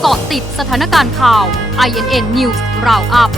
เกาะติดสถานการณ์ข่าว INN News Roundup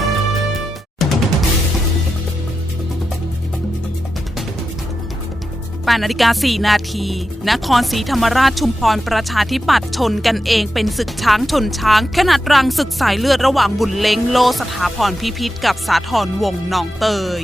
8นาฬิกา 4 นาที นครศรีธรรมราชชุมพรประชาธิปัตย์ชนกันเองเป็นศึกช้างชนช้าง ขนาดรังศึกสายเลือดระหว่างบุญเล้งโลสถาพรพิพิธกับสาธรวงศ์หนองเตย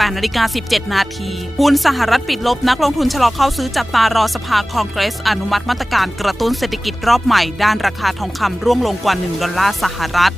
8นาฬิกา17 นาทีหุ้นสหรัฐปิดลบนักลงทุนชะลอเข้าซื้อจับตารอสภาคองเกรส อนุมัติมาตรการกระตุ้นเศรษฐกิจรอบใหม่ ด้านราคาทองคำร่วงลงกว่า 1 ดอลลาร์สหรัฐ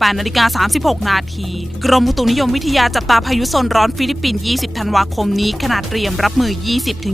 8นาฬิกา36 นาที กรมอุตุนิยมวิทยาจับตาพายุโซนร้อนฟิลิปปินส์ 20 ธันวาคมนี้ ขนาดเตรียมรับมือ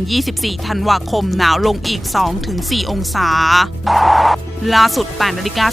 20-24 ธันวาคม หนาวลงอีก 2-4 องศา ล่าสุด 8นาฬิกา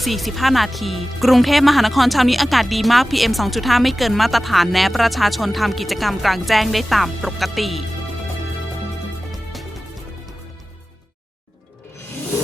45 นาที กรุงเทพมหานครเช้านี้อากาศดีมาก PM 2.5 ไม่เกินมาตรฐานแนะประชาชนทำกิจกรรมกลางแจ้งได้ตามปกติ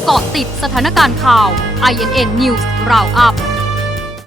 เกาะติดสถานการณ์ข่าว INN News Roundup